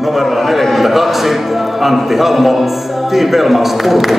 Numero 42, Antti Halmo, Team Velmax Turku.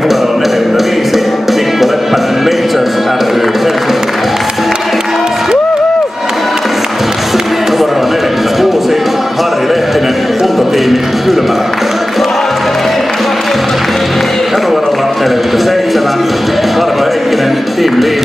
Numero 45, Mikko Leppänen, Majors ry Helsinki. Numero 46, Harri Lehtinen, kuntotiimi Kylmälä. Ja numerolla 47, Arvo Heikkinen, Team Leader,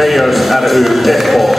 Meijers ry Espoo.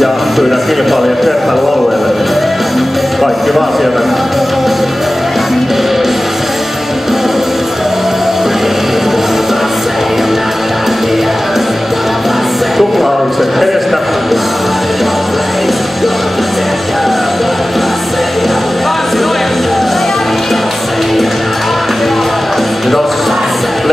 Ja pyydän kilpailijat vertailualueelle. Kaikki vaan sieltä.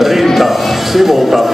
Rinta sivulta.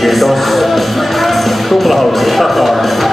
Kiitos. Tuplahaukset takaa.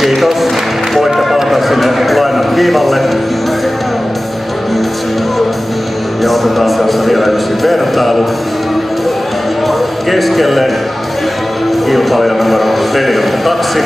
Kiitos. Voitte palata sinne lainan. Ja otetaan tässä vielä yksi vertailu. Keskelle kilpailija numero 42.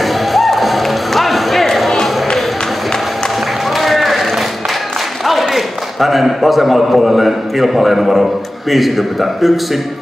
Hänen vasemmalle puolelleen kilpailija numero 51.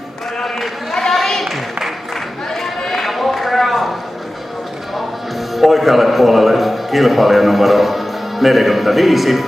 Oikealle puolelle kilpailija numero 45.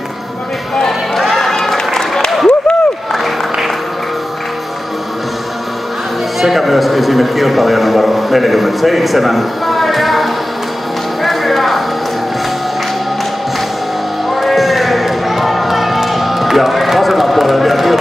Sekä myöskin sinne kilpailija numero 47.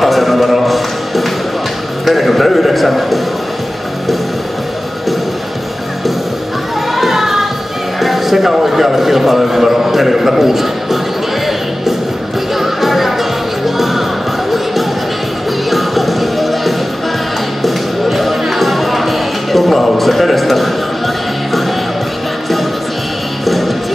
kilpailija numero 49. Sekä oikealle kilpailija numero 46.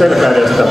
Hyvä. Leveä selkä edestä.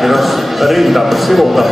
Kiitos. Rinta sivulta.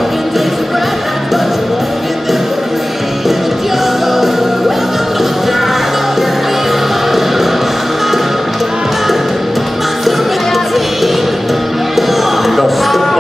Kiitos.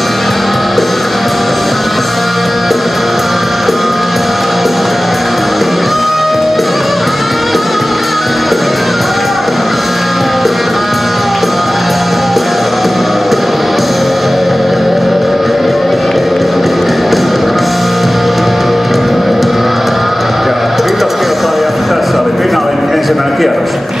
García Martí